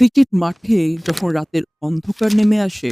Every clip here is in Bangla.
ক্রিকেট মাঠে যখন রাতের অন্ধকার নেমে আসে,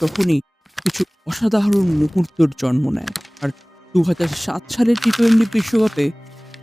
তখনই কিছু অসাধারণ মুহূর্তর জন্ম নেয়। আর দু সাত সালের টি টোয়েন্টি বিশ্বকাপে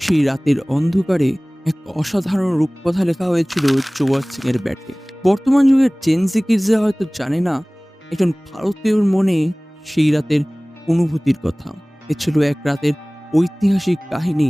সেই রাতের অন্ধকারে এক অসাধারণ রূপকথা লেখা হয়েছিল যুবরাজ সিং এর ব্যাটে। বর্তমান যুগের জেনজি কিডসরা হয়তো জানে না, একজন ভারতীয়র মনে সেই রাতের অনুভূতির কথা। এ ছিল এক রাতের ঐতিহাসিক কাহিনী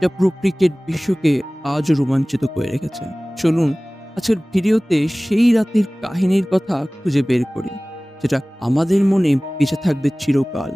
যা পুরো ক্রিকেট বিশ্বকে আজও রোমাঞ্চিত করে রেখেছে। চলুন আজকের ভিডিওতে সেই রাতের কাহিনীর কথা খুঁজে বের করি যেটা আমাদের মনে বেঁচে থাকবে চিরকাল.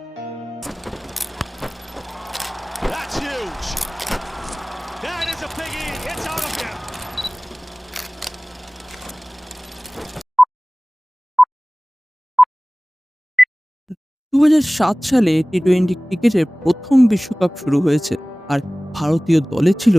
দু সাত সালে টি টোয়েন্টি ক্রিকেটের প্রথম বিশ্বকাপ শুরু হয়েছে আর ভারতীয় দলে ছিল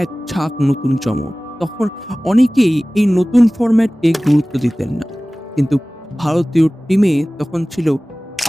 এক ঝাঁক নতুন চমক। তখন অনেকেই এই নতুন ফরম্যাটকে গুরুত্ব দিতেন না। কিন্তু ভারতীয় টিমে তখন ছিল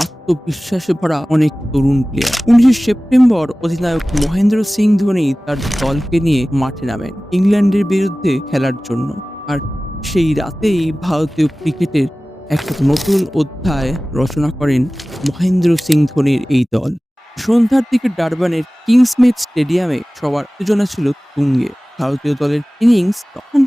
আত্মবিশ্বাসে ভরা অনেক তরুণ প্লেয়ার উনিশে সেপ্টেম্বর অধিনায়ক মহেন্দ্র সিং ধোনি তার দলকে নিয়ে মাঠে নামেন ইংল্যান্ডের বিরুদ্ধে খেলার জন্য। আর সেই রাতেই ভারতীয় ক্রিকেটের এক নতুন অধ্যায় রচনা করেন মহেন্দ্র সিং ধোনির এই দল। সন্ধ্যার দিকে ডারবানের কিংসমেট স্টেডিয়ামে সবার উত্তেজনা ছিল তুঙ্গে। ভারতীয় দলের ইনিংস তখন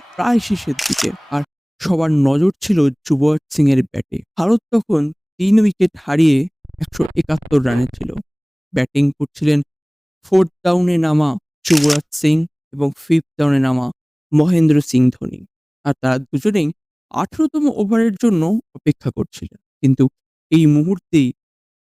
প্রায় শেষের দিকে। আর সবার নজর ছিল যুবরাজ সিং এর ব্যাটে। ভারত তখন তিন উইকেট হারিয়ে একশো একাত্তর রানে ছিল। ব্যাটিং করছিলেন ফোর্থ ডাউনে নামা যুবরাজ সিং এবং ফিফথ ডাউনে নামা মহেন্দ্র সিং ধোনি। আর তারা দুজনেই আঠারোতম ওভারের জন্য অপেক্ষা করছিলেন। কিন্তু এই মুহূর্তেই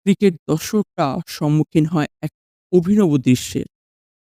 ক্রিকেট দর্শকরা সম্মুখীন হয় এক অভিনব দৃশ্যের।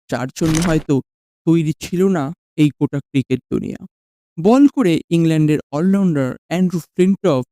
যার জন্য হয়তো তৈরি ছিল না এই গোটা ক্রিকেট দুনিয়া। বল করে ইংল্যান্ডের allrounder Andrew Flintoff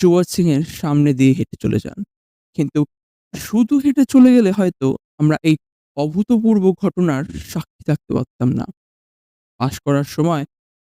Yuvraj Singh এর সামনে দিয়ে হেঁটে চলে যান। কিন্তু শুধু হেঁটে চলে গেলে হয়তো আমরা এই অভূতপূর্ব ঘটনার সাক্ষী থাকতে পারতাম না। পাস করার সময়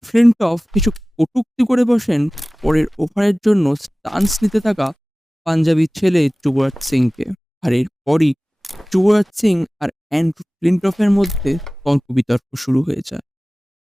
ফ্লিন্টফ কিছু কটুক্তি করে বসেন পরের ওভারের জন্য স্টান্স নিতে থাকা পাঞ্জাবি ছেলে যুবরাজ সিংকে। আর এরপরই যুবরাজ সিং আর অ্যান্ড্রু ফ্লিন্টফের মধ্যে তর্ক বিতর্ক শুরু হয়ে যায়।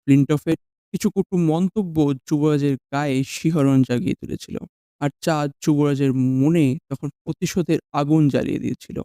ফ্লিন্টফের কিছু কটু মন্তব্য যুবরাজের গায়ে শিহরণ জাগিয়ে তুলেছিল। আর চা যুবরাজের মনে তখন প্রতিশোধের আগুন জ্বালিয়ে দিয়েছিল।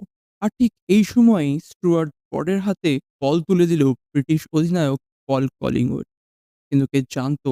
আর ঠিক এই সময়ই স্টুয়ার্ট বর্ডের হাতে বল তুলে দিল ব্রিটিশ অধিনায়ক পল কলিংউড। কিন্তু কে জানতো,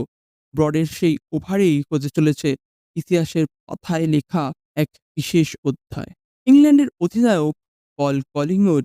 ব্রডের সেই ওভারেই হতে চলেছে ইতিহাসের পাথায় লেখা এক বিশেষ অধ্যায়। ইংল্যান্ডের অধিনায়ক পল কলিংউড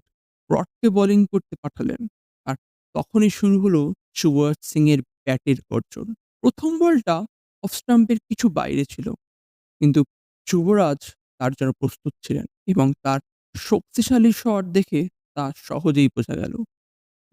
ব্রডকে বোলিং করতে পাঠালেন। আর তখনই শুরু হলো সিং এর ব্যাটের গর্জন। প্রথম বলটা অফ স্টাম্পের কিছু বাইরে ছিল। কিন্তু যুবরাজ তার জন্য প্রস্তুত ছিলেন এবং তার শক্তিশালী শট দেখে তা সহজেই বোঝা গেল।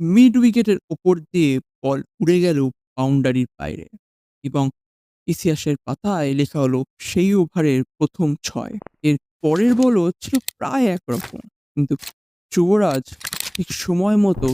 মিড উইকেটের ওপর দিয়ে বল উড়ে গেল বাউন্ডারির বাইরে এবং ইতিহাসের পাতায় লেখা হলো সেই ওভারের প্রথম ছয়। এর পরের বলও ছিল প্রায় একরকম, কিন্তু যুবরাজ ঠিক সময় মতো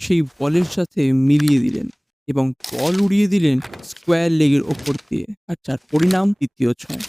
সেই বলের সাথে মিলিয়ে দিলেন এবং বল উড়িয়ে দিলেন স্কোয়ার লেগের ওপর দিয়ে আর যার পরিণাম দ্বিতীয় ছয়।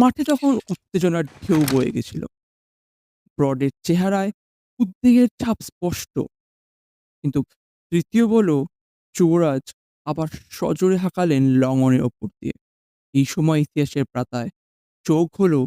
মাঠে তখন উত্তেজনার ঢেউ বয়ে গেছিল। ব্রডের চেহারায় উদ্বেগের ছাপ স্পষ্ট। কিন্তু তৃতীয় বলও যুবরাজ আবার সজোরে হাঁকালেন লঙ্গনের ওপর দিয়ে। এই সময় ইতিহাসের পাতায় চোখ হলো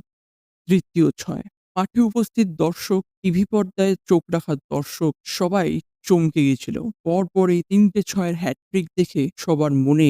তৃতীয় ছয়। মাঠে উপস্থিত দর্শক, টিভি পর্দায় চোখ রাখা দর্শক সবাই চমকে গিয়েছিল। পরপর তিনটে ছয়ের হ্যাট্রিক দেখে সবার মনে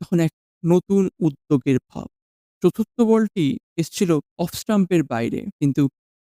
তখন এক নতুন উদ্যোগের ভাব। চতুর্থ বলটি এসছিল অফ স্টাম্পের বাইরে, কিন্তু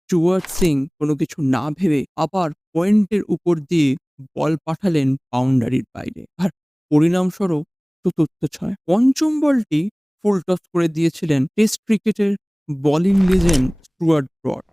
যুবরাজ সিং কোনো কিছু না ভেবে আবার পয়েন্টের উপর দিয়ে বল পাঠালেন বাউন্ডারির বাইরে। আর পরিণামস্বরূপ চতুর্থ ছয়। পঞ্চম বলটি ফুল টস করে দিয়েছিলেন টেস্ট ক্রিকেটের বোলিং লিজেন্ড স্টুয়ার্ট ব্রড।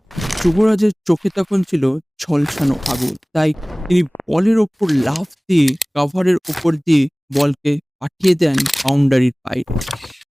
যুবরাজের চোখে তখন ছিল ঝলসানো আগুন। তাই তিনি বলের ওপর লাফ দিয়ে কাভারের ওপর দিয়ে বলকে পাঠিয়ে দেন বাউন্ডারির বাইরে।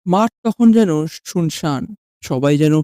মাঠ তখন যেন শুনশান, সবাই যেন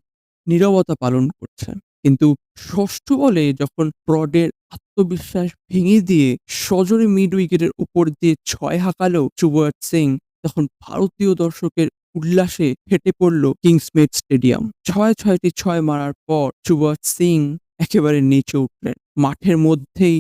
নীরবতা পালন করছে কিন্তু ষষ্ঠ বলে যখন ব্রডের আত্মবিশ্বাস ভেঙে দিয়ে সজোরে মিড উইকেটের উপর দিয়ে ছয় হাঁকালো যুবরাজ সিং, তখন ভারতীয় দর্শকের উল্লাসে ফেটে পড়ল কিংসমেট স্টেডিয়াম। ছয় ছয়টি ছয় মারার পর যুবরাজ সিং একেবারে নিচে উঠলেন। মাঠের মধ্যেই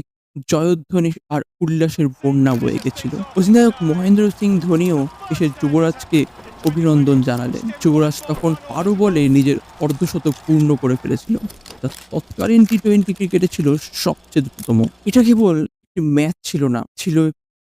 জয়ধ্বনি আর উল্লাসের বন্যা বয়ে গেছিল। অধিনায়ক মহেন্দ্র সিং ধোনিও এসে যুবরাজকে অভিনন্দন জানালেন। যুবরাজ তখন আরও বলে নিজের অর্ধশতক পূর্ণ করে ফেলেছিল। যা তৎকালীন টি টোয়েন্টি ক্রিকেটে ছিল সবচেয়ে দ্রুততম। এটা কেবল একটি ম্যাচ ছিল না, ছিল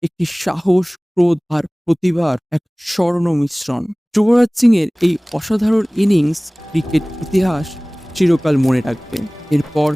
একটি সাহস, ক্রোধ আর প্রতিভার এক স্বর্ণ মিশ্রণ যুবরাজ সিং এর এই অসাধারণ ইনিংস ক্রিকেট ইতিহাস চিরকাল মনে রাখবে। এরপর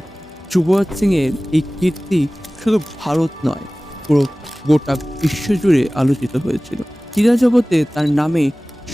যুবরাজ সিং এর এই কীর্তি শুধু ভারত নয়, পুরো গোটা বিশ্বজুড়ে আলোচিত হয়েছিল। ক্রীড়া জগতে তার নামে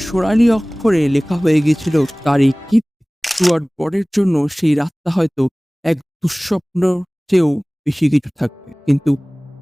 সোনালী অক্ষরে লেখা হয়ে গিয়েছিল তার এই কীর্তি। স্টুয়ার্ট বর্ডের জন্য সেই রাতটা হয়তো এক দুঃস্বপ্ন চেয়েও বেশি কিছু থাকবে। কিন্তু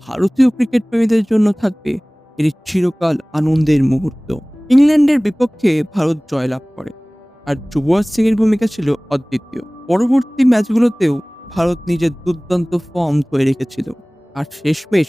ভারতীয় ক্রিকেট প্রেমীদের জন্য থাকবে এটি চিরকাল আনন্দের মুহূর্ত। ইংল্যান্ডের বিপক্ষে ভারত জয়লাভ করে। আর যুবরাজ সিং এর ভূমিকা ছিল অদ্বিতীয়। পরবর্তী ম্যাচগুলোতেও ভারত নিজের দুর্দান্ত ফর্ম ধরে রেখেছিল। আর শেষমেশ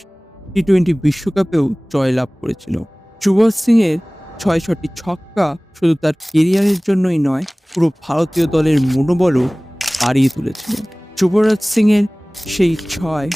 টি টোয়েন্টি বিশ্বকাপেও জয়লাভ করেছিল। যুবরাজ সিং এর ছয় ছটি ছক্কা শুধু তার কেরিয়ারের জন্যই নয়, পুরো ভারতীয় দলের মনোবলও বাড়িয়ে তুলেছিল। যুবরাজ সিং এর সেই ছয়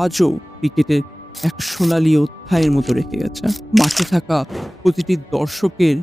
আজও ক্রিকেটের এক সোনালী অধ্যায়ের মতো রেখে গেছে। মাঠে থাকা প্রতিটি দর্শকের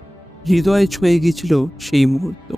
হৃদয়ে ছুঁয়ে গিয়েছিল সেই মুহূর্ত।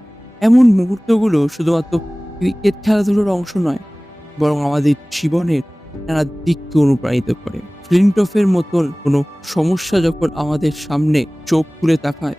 এমন মুহূর্তগুলো শুধুমাত্র ক্রিকেট খেলাধুলোর অংশ নয়, বরং আমাদের জীবনের নানা দিককে অনুপ্রাণিত করে। ফ্লিন্টফের মতন কোনো সমস্যা যখন আমাদের সামনে চোখ খুলে তাকায়,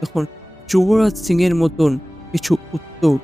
তখন যুবরাজ সিংয়ের মতন কিছু উত্তর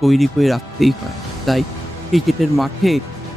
তৈরি করে রাখতেই হয়। তাই ক্রিকেটের মাঠে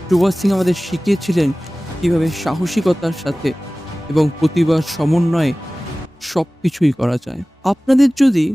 যুবরাজ সিং আমাদের শিখিয়েছিলেন কীভাবে সাহসিকতার সাথে এবং প্রতিভার সমন্বয়ে সব কিছুই করা যায়। আপনাদের যদি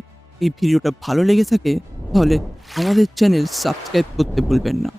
এই ভিডিওটা ভালো লেগে থাকে, তাহলে আমাদের চ্যানেল সাবস্ক্রাইব করতে ভুলবেন না।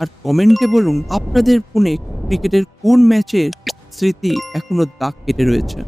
আর কমেন্টে বলুন, আপনাদের ফোনে ক্রিকেটের কোন ম্যাচের স্মৃতি এখনও দাগ কেটে রয়েছে,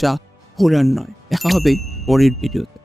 যা ভোলার নয়। দেখা হবে পরের ভিডিওতে।